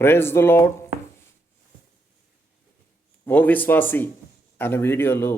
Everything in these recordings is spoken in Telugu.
ప్రేజ్ ద లాడ్ ఓ విశ్వాసి అనే వీడియోలు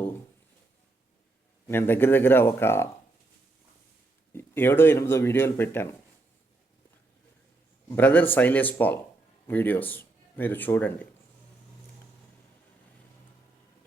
నేను దగ్గర దగ్గర ఒక ఏడో ఎనిమిదో వీడియోలు పెట్టాను. బ్రదర్ సైలేస్ పాల్ వీడియోస్ మీరు చూడండి.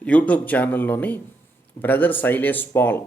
యూట్యూబ్ ఛానల్లోని బ్రదర్ సైలేస్ పాల్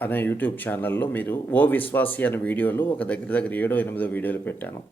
అనే యూట్యూబ్ ఛానల్లో మీరు ఓ విశ్వాసి అనే వీడియోలు ఒక దగ్గర దగ్గర ఏడో ఎనిమిదో వీడియోలు పెట్టాను.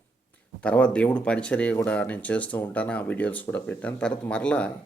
తర్వాత దేవుడు పరిచర్య కూడా నేను చేస్తూ ఉంటాను ఆ వీడియోస్ కూడా పెట్టాను. తర్వాత మరలా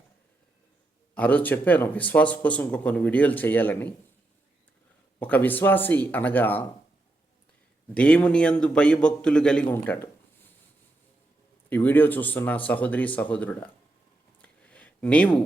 ఆ రోజు చెప్పాను విశ్వాసం కోసం ఇంకో కొన్ని వీడియోలు చేయాలని. ఒక విశ్వాసి అనగా దేవుని యందు భయభక్తులు కలిగి ఉంటాడు. ఈ వీడియో చూస్తున్న సహోదరి సహోదరుడా నీవు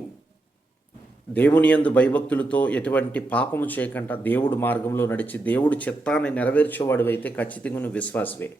దేవుని యందు భయభక్తులతో ఎటువంటి పాపము చేయకుండా దేవుడు మార్గంలో నడిచి దేవుడు చిత్తాన్ని నెరవేర్చేవాడు అయితే ఖచ్చితంగా నువ్వు విశ్వాసవే.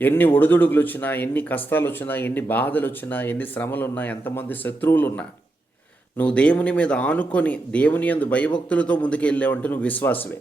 ఎన్ని ఒడుదుడుగులు వచ్చినా ఎన్ని కష్టాలు వచ్చినా ఎన్ని బాధలు వచ్చినా ఎన్ని శ్రమలు ఉన్నా ఎంతమంది శత్రువులు ఉన్నా నువ్వు దేవుని మీద ఆనుకొని దేవుని యందు భయభక్తులతో ముందుకు వెళ్ళావంటే నువ్వు విశ్వాసమే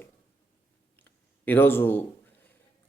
ఈరోజు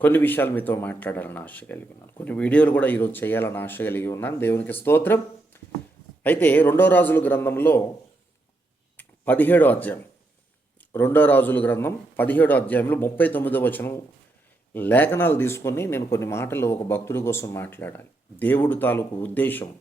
కొన్ని విషయాలు మీతో మాట్లాడాలని ఆశ కలిగి ఉన్నాను. కొన్ని వీడియోలు కూడా ఈరోజు చేయాలని ఆశ కలిగి ఉన్నాను. దేవునికి స్తోత్రం. అయితే రెండో రాజుల గ్రంథంలో పదిహేడో అధ్యాయం. రెండో రాజుల గ్రంథం పదిహేడో అధ్యాయంలో ముప్పై తొమ్మిదో వచనం లేఖనాలు తీసుకొని నేను కొన్ని మాటలు ఒక భక్తుడి కోసం మాట్లాడాలి. దేవుడు తాలూకు ఉద్దేశం.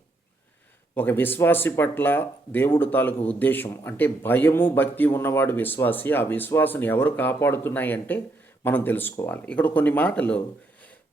ఒక విశ్వాసి పట్ల దేవుడు తాలూకు ఉద్దేశం అంటే భయము భక్తి ఉన్నవాడు విశ్వాసి. ఆ విశ్వాసని ఎవరు కాపాడుతున్నాయి అంటే మనం తెలుసుకోవాలి. ఇక్కడ కొన్ని మాటలు.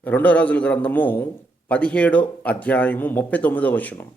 రెండో రాజుల గ్రంథము పదిహేడో అధ్యాయము ముప్పై తొమ్మిదో వచనం.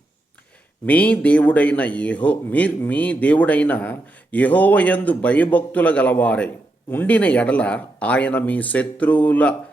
మీ దేవుడైన ఏహో మీ మీ దేవుడైన యహోవయందు భయభక్తుల గలవారై. ఉండిన ఎడల ఆయన మీ శత్రువుల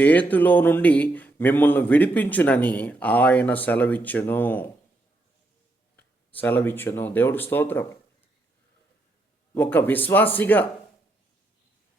చేతిలో నుండి మిమ్మల్ని విడిపించునని ఆయన సెలవిచ్చును. సెలవిచ్చును. దేవుడి స్తోత్రం. ఒక విశ్వాసిగా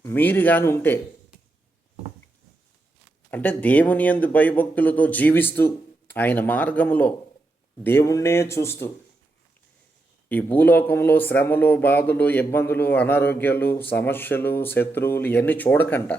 మీరు కానీ ఉంటే అంటే దేవుని యందు భయభక్తులతో జీవిస్తూ ఆయన మార్గంలో దేవుణ్ణే చూస్తూ ఈ భూలోకంలో శ్రమలు బాధలు ఇబ్బందులు అనారోగ్యాలు సమస్యలు శత్రువులు ఇవన్నీ చూడకంట.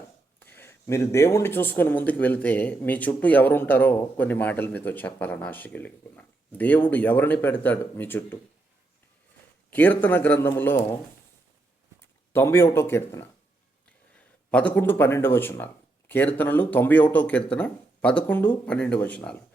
మీరు దేవుణ్ణి చూసుకొని ముందుకు వెళ్తే మీ చుట్టూ ఎవరు ఉంటారో కొన్ని మాటలు మీతో చెప్పాలని ఆశ కలిగిస్తున్నాను దేవుడు ఎవరిని పెడతాడు మీ చుట్టూ? కీర్తన గ్రంథంలో తొంభై ఒకటో కీర్తన పదకొండు పన్నెండు వచనాలు. కీర్తనలు తొంభై ఒకటో కీర్తన పదకొండు పన్నెండు వచనాలు.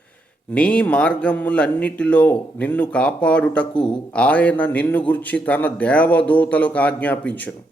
నీ మార్గములన్నిటిలో నిన్ను కాపాడుటకు ఆయన నిన్ను గుర్చి తన దేవదూతలకు ఆజ్ఞాపించును.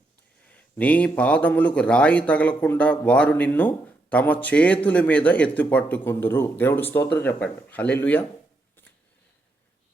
నీ పాదములకు రాయి తగలకుండా వారు నిన్ను తమ చేతుల మీద ఎత్తుపట్టుకుందురు. దేవుడు స్తోత్రం చెప్పండి. హలెలుయ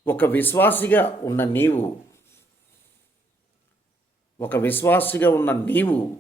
ఒక విశ్వాసిగా ఉన్న నీవు ఒక విశ్వాసిగా ఉన్న నీవు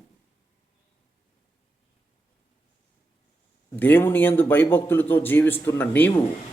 దేవుని యందు భయభక్తులతో జీవిస్తున్న నీవు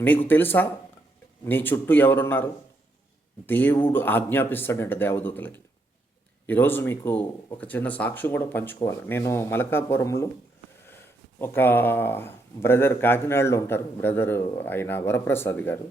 నీకు తెలుసా? నీ చుట్టూ ఎవరున్నారు? దేవుడు ఆజ్ఞాపిస్తాడంట దేవదూతలకి. ఈరోజు మీకు ఒక చిన్న సాక్ష్యం కూడా పంచుకోవాలి. నేను మలకాపురంలో ఒక బ్రదర్ కాకినాడలో ఉంటారు. బ్రదర్ ఆయన వరప్రసాద్ గారు.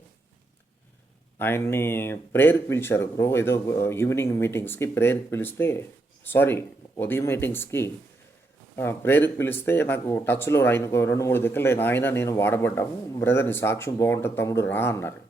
ఆయన్ని ప్రేయర్కి పిలిచారు. బ్రో ఏదో ఈవినింగ్ మీటింగ్స్కి ప్రేయర్కి పిలిస్తే సారీ ఉదయం మీటింగ్స్కి ప్రేయర్కి పిలిస్తే నాకు టచ్లో ఆయనకు రెండు మూడు దిక్కులు ఆయన ఆయన నేను వాడబడ్డాము. బ్రదర్ నీ సాక్ష్యం బాగుంటుంది తమ్ముడు రా అన్నారు.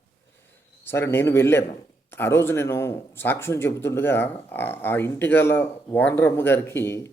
సరే నేను వెళ్ళాను. ఆ రోజు నేను సాక్ష్యం చెబుతుండగా ఆ- ఇంటి గల వానరమ్మ గారికి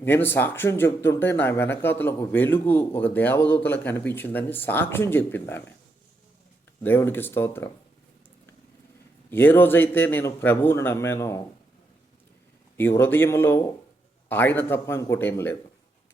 నేను సాక్ష్యం చెప్తుంటే నా వెనకాతలు ఒక వెలుగు ఒక దేవదూతలకు కనిపించిందని సాక్ష్యం చెప్పింది ఆమె. దేవునికి స్తోత్రం. ఏ రోజైతే నేను ప్రభువును నమ్మానో ఈ హృదయంలో ఆయన తప్ప ఇంకోటి ఏం లేదు.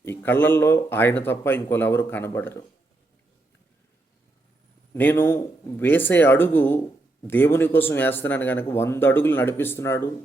ఈ కళ్ళల్లో ఆయన తప్ప ఇంకోలు ఎవరు కనబడరు. నేను వేసే అడుగు దేవుని కోసం వేస్తున్నాను కనుక వంద అడుగులు నడిపిస్తున్నాడు.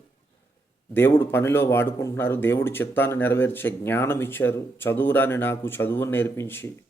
దేవుడు పనిలో వాడుకుంటున్నారు. దేవుడు చిత్తాన్ని నెరవేర్చే జ్ఞానం ఇచ్చారు. చదువురాని నాకు చదువును నేర్పించి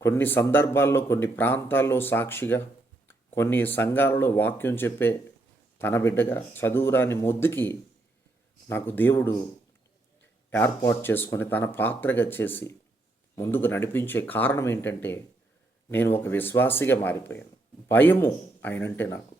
కొన్ని సందర్భాల్లో కొన్ని ప్రాంతాల్లో సాక్షిగా కొన్ని సంఘాలలో వాక్యం చెప్పే తన బిడ్డగా చదువురాని మొద్దుకి నాకు దేవుడు ఏర్పాటు చేసుకొని తన పాత్రగా చేసి ముందుకు నడిపించే కారణం ఏంటంటే నేను ఒక విశ్వాసిగా మారిపోయాను. భయము ఆయనంటే నాకు.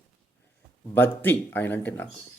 భక్తి ఆయనంటే నాకు.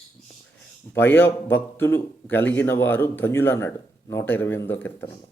భయభక్తులు కలిగిన వారు ధన్యులు అన్నాడు నూట ఇరవై ఎనిమిదో కీర్తనలో.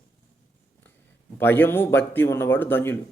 భయము భక్తి ఉన్నవాడు ధన్యులు.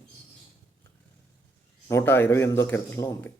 నూట ఇరవై ఎనిమిదో కీర్తనలో ఉంది.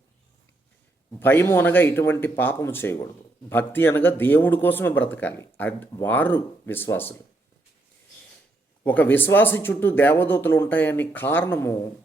భయము అనగా ఇటువంటి పాపము చేయకూడదు. భక్తి అనగా దేవుడి కోసమే బ్రతకాలి. వారు విశ్వాసులు. ఒక విశ్వాసి చుట్టూ దేవదూతలు ఉంటాయని కారణము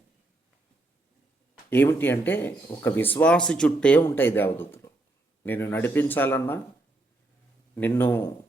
ఏమిటి అంటే ఒక విశ్వాసి చుట్టే ఉంటాయి దేవదూతలు. నేను నడిపించాలన్నా నిన్ను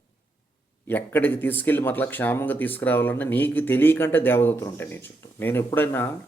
ఎక్కడికి తీసుకెళ్ళి మరలా క్షేమంగా తీసుకురావాలన్నా నీకు తెలియకంటే దేవదూతలు ఉంటాయి నీ చుట్టూ. నేను ఎప్పుడైనా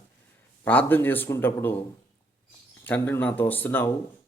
ప్రార్థన చేసుకునేటప్పుడు తండ్రి నాతో వస్తున్నావు.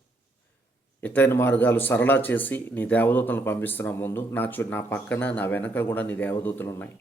ఎత్తైన మార్గాలు సరళా చేసి నీ దేవదూతలను పంపిస్తున్న ముందు. నా చు నా పక్కన నా వెనక కూడా నీ దేవదూతలు ఉన్నాయి.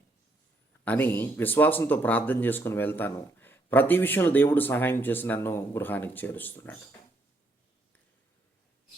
అని విశ్వాసంతో ప్రార్థన చేసుకుని వెళ్తాను. ప్రతి విషయంలో దేవుడు సహాయం చేసి నన్ను గృహానికి చేరుస్తున్నాడు.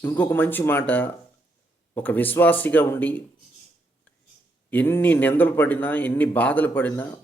ఇంకొక మంచి మాట ఒక విశ్వాసిగా ఉండి ఎన్ని నిందలు పడినా ఎన్ని బాధలు పడినా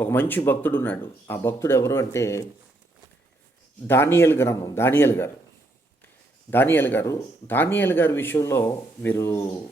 ఒక మంచి భక్తుడు ఉన్నాడు. ఆ భక్తుడు ఎవరు అంటే దానియల్ గ్రంథం దానియల్ గారు. దానియాల్ గారు దానియాల్ గారి విషయంలో మీరు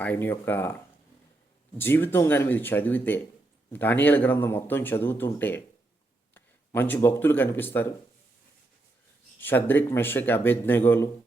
ఆయన యొక్క జీవితం కానీ మీరు చదివితే దానియాల గ్రంథం మొత్తం చదువుతుంటే మంచి భక్తులు కనిపిస్తారు. షద్రిక్ మెషక్ అభేజ్ఞగోలు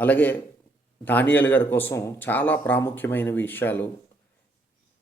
అలాగే దానియల్ గారి కోసం చాలా ప్రాముఖ్యమైన విషయాలు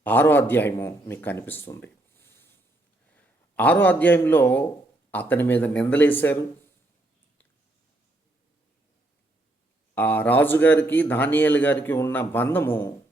ఆరో అధ్యాయము మీకు కనిపిస్తుంది. ఆరో అధ్యాయంలో అతని మీద నిందలేశారు. ఆ రాజుగారికి దానియేలు గారికి ఉన్న బంధము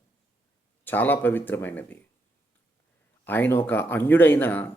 చాలా పవిత్రమైనది. ఆయన ఒక అన్యుడైన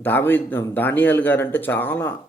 దావి దానియాలు గారు అంటే చాలా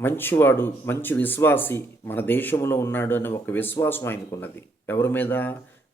మంచివాడు మంచి విశ్వాసి మన దేశంలో ఉన్నాడు అనే ఒక విశ్వాసం ఆయనకున్నది. ఎవరి మీద?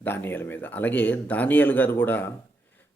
దానియాల మీద. అలాగే దానియాలు గారు కూడా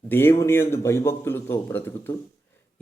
దేవుని యందు భయభక్తులతో బ్రతుకుతూ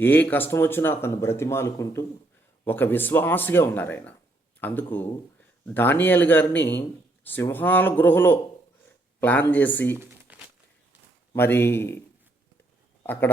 ఏ కష్టం వచ్చినా అతను బ్రతిమాలుకుంటూ ఒక విశ్వాసిగా ఉన్నారు ఆయన. అందుకు దానియాల్ గారిని సింహాల గృహలో ప్లాన్ చేసి మరి అక్కడ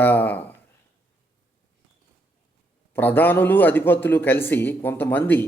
ప్రధానులు అధిపతులు కలిసి కొంతమంది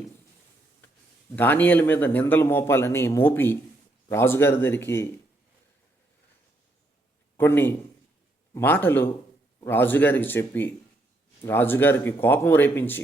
దానియాల మీద నిందలు మోపాలని మోపి రాజుగారి దగ్గరికి కొన్ని మాటలు రాజుగారికి చెప్పి రాజుగారికి కోపం రేపించి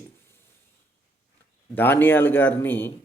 దానియాలు గారిని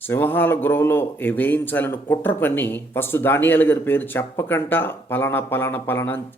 సింహాల గృహలో ఏ- వేయించాలని కుట్ర పని ఫస్ట్ దానియాలు గారి పేరు చెప్పకుండా పలానా పలానా పలానా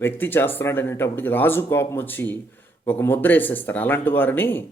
వ్యక్తి చేస్తున్నాడు అనేటప్పటికి రాజు కోపం వచ్చి ఒక ముద్ర వేసేస్తారు. అలాంటి వారిని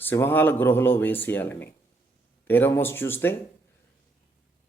సింహాల గృహలో వేసేయాలని. తీరమోస్ చూస్తే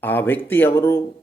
ఆ వ్యక్తి ఎవరు?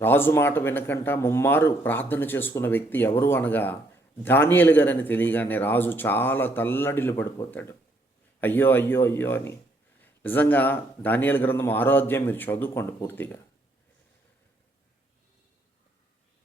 రాజు మాట వినకంట ముమ్మారు ప్రార్థన చేసుకున్న వ్యక్తి ఎవరు అనగా దానియలు గారని తెలియగానే రాజు చాలా తల్లడిల్లు పడిపోతాడు. అయ్యో అయ్యో అయ్యో అని. నిజంగా దానియాల గ్రంథం ఆరాధ్యం మీరు చదువుకోండి పూర్తిగా.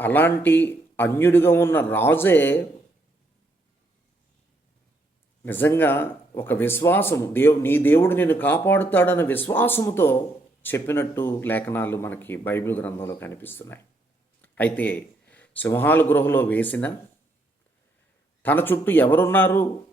అలాంటి అన్యుడిగా ఉన్న రాజే నిజంగా ఒక విశ్వాసము దేవు నీ దేవుడు నేను కాపాడుతాడన్న విశ్వాసముతో చెప్పినట్టు లేఖనాలు మనకి బైబిల్ గ్రంథంలో కనిపిస్తున్నాయి. అయితే సింహాల గృహలో వేసిన తన చుట్టూ ఎవరున్నారు?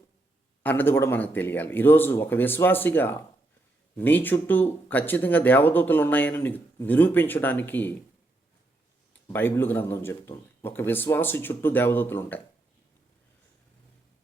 అన్నది కూడా మనకు తెలియాలి. ఈరోజు ఒక విశ్వాసిగా నీ చుట్టూ ఖచ్చితంగా దేవదూతలు ఉన్నాయని నీకు నిరూపించడానికి బైబిల్ గ్రంథం చెప్తుంది. ఒక విశ్వాసి చుట్టూ దేవదూతలు ఉంటాయి.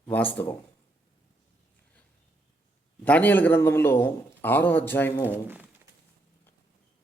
వాస్తవం. దానియల గ్రంథంలో ఆరో అధ్యాయము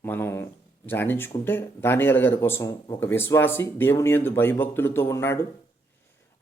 మనం ధ్యానించుకుంటే దానియాల గారి కోసం ఒక విశ్వాసి దేవుని యందు భయభక్తులతో ఉన్నాడు.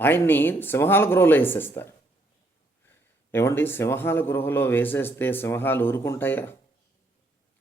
ఆయన్ని సింహాల గృహలో వేసేస్తారు. ఏమండి సింహాల గృహలో వేసేస్తే సింహాలు ఊరుకుంటాయా?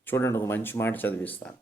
చూడండి ఒక మంచి మాట చదివిస్తాను.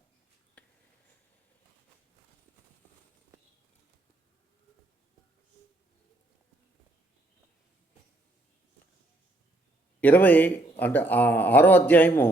ఇరవై అంటే ఆ ఆరో అధ్యాయము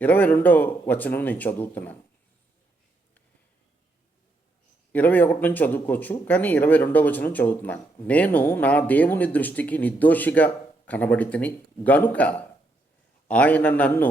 ఇరవై రెండో వచనం నేను చదువుతున్నాను. ఇరవై ఒకటి నుంచి చదువుకోవచ్చు కానీ ఇరవై రెండో వచనం చదువుతున్నాను నేను నా దేవుని దృష్టికి నిర్దోషిగా కనబడి తిని గనుక ఆయన నన్ను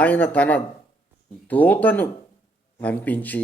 ఆయన తన దూతను పంపించి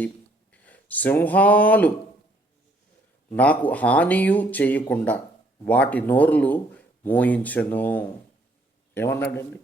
సింహాలు నాకు హానియు చేయకుండా వాటి నోర్లు మోయించను. ఏమన్నాడండి?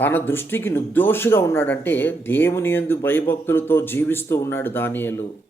తన దృష్టికి నిర్దోషిగా ఉన్నాడంటే దేవుని ఎందు భయభక్తులతో జీవిస్తూ ఉన్నాడు దానియలు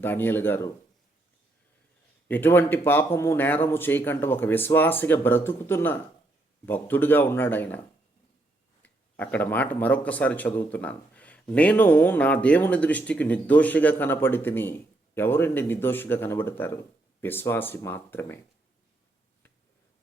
దానియలు గారు. ఎటువంటి పాపము నేరము చేయకుండా ఒక విశ్వాసిగా బ్రతుకుతున్న భక్తుడిగా ఉన్నాడు ఆయన. అక్కడ మాట మరొక్కసారి చదువుతున్నాను. నేను నా దేవుని దృష్టికి నిర్దోషిగా కనపడి తిని ఎవరండి నిర్దోషిగా కనబడతారు? విశ్వాసి మాత్రమే.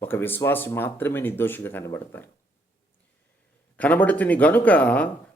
ఒక విశ్వాసి మాత్రమే నిర్దోషిగా కనబడతారు. కనబడితిని గనుక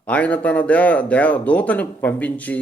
ఆయన తన దే దే దూతను పంపించి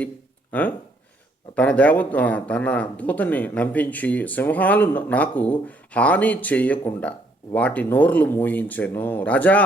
తన దేవ తన దూతని నంపించి సింహాలు నాకు హాని చేయకుండా వాటి నోర్లు మూయించెను. రాజా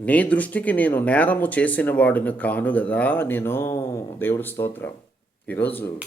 నీ దృష్టికి నేను నేరము చేసిన వాడిని కాను కదా నేను దేవుడి స్తోత్రం. ఈరోజు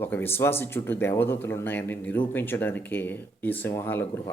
ఒక విశ్వాసి చుట్టూ దేవదూతలు ఉన్నాయని నిరూపించడానికే ఈ సింహాల గృహ.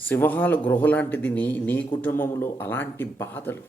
సింహాల గృహ లాంటిది నీ నీ కుటుంబంలో అలాంటి బాధలు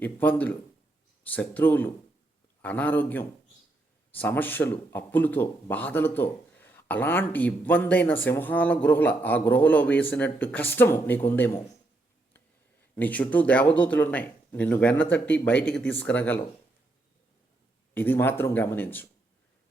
ఇబ్బందులు శత్రువులు అనారోగ్యం సమస్యలు అప్పులతో బాధలతో అలాంటి ఇబ్బందైన సింహాల గృహల ఆ గృహలో వేసినట్టు కష్టము నీకుందేమో. నీ చుట్టూ దేవదూతలు ఉన్నాయి నిన్ను వెన్నతట్టి బయటికి తీసుకురాగలవు. ఇది మాత్రం గమనించు.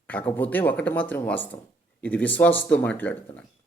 కాకపోతే ఒకటి మాత్రం వాస్తవం. ఇది విశ్వాసతో మాట్లాడుతున్నాను.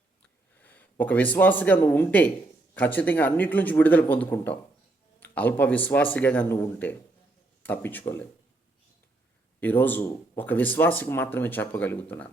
ఒక విశ్వాసిగా నువ్వు ఉంటే ఖచ్చితంగా అన్నిటి నుంచి విడుదల పొందుకుంటావు. అల్ప విశ్వాసిగా నువ్వు ఉంటే తప్పించుకోలేవు. ఈరోజు ఒక విశ్వాసికి మాత్రమే చెప్పగలుగుతున్నాను.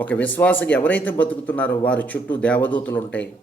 ఒక విశ్వాసికి ఎవరైతే బతుకుతున్నారో వారి చుట్టూ దేవదూతలు ఉంటాయి.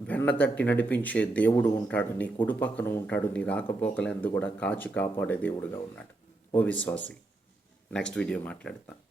వెన్న తట్టి నడిపించే దేవుడు ఉంటాడు. నీ కుడి పక్కన ఉంటాడు. నీ రాకపోకలందు కూడా కాచి కాపాడే దేవుడుగా ఉన్నాడు. ఓ విశ్వాసి నెక్స్ట్ వీడియో మాట్లాడతాను